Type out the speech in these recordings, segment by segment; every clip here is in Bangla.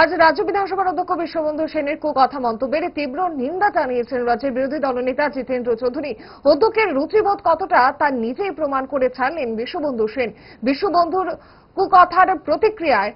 আজ রাজ্য বিধানসভার অধ্যক্ষ বিশ্ববন্ধু সেনের কুকথা মন্তব্যের তীব্র নিন্দা জানিয়েছেন রাজ্যের বিরোধী দলনেতা জিতেন্দ্র চৌধুরী। অধ্যক্ষের রুচিবোধ কতটা তা নিজেই প্রমাণ করে ছাড়লেন বিশ্ববন্ধু সেন। বিশ্ববন্ধুর কুকথার প্রতিক্রিয়ায়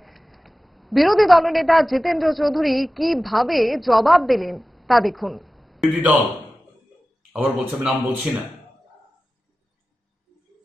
বিরোধী দলনেতা জিতেন্দ্র চৌধুরী কীভাবে জবাব দিলেন তা দেখুন। বিরোধী দল, আবার বলছে নাম বলছি না।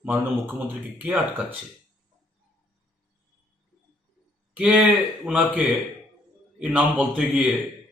মাননীয় মুখ্যমন্ত্রীকে কে আটকাচ্ছে? কে ওনাকে এই নাম বলতে গিয়ে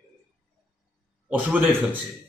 অসুবিধায় ফেলছে?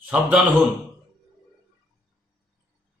সাবধান হন।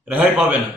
রেহাই পাবে না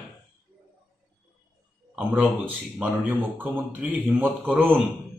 আমরাও বলছি, মাননীয় মুখ্যমন্ত্রী, হিম্মত করুন।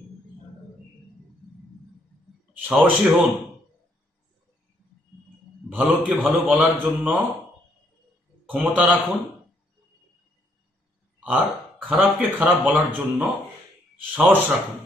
সাহসী হন। ভালোকে ভালো বলার জন্য ক্ষমতা রাখুন। আর খারাপকে খারাপ বলার জন্য সাহস রাখুন।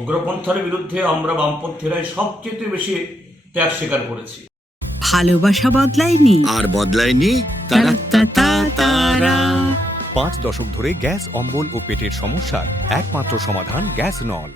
উগ্রপন্থার বিরুদ্ধে আমরা বামপন্থীরাই সবচেয়ে বেশি ত্যাগ স্বীকার করেছি। ভালোবাসা বদলায়নি। আর বদলায়নি তারা। তারা। পাঁচ দশক ধরে গ্যাস অম্বল ও পেটের সমস্যার একমাত্র সমাধান গ্যাস নল।